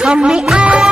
come me out.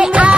I.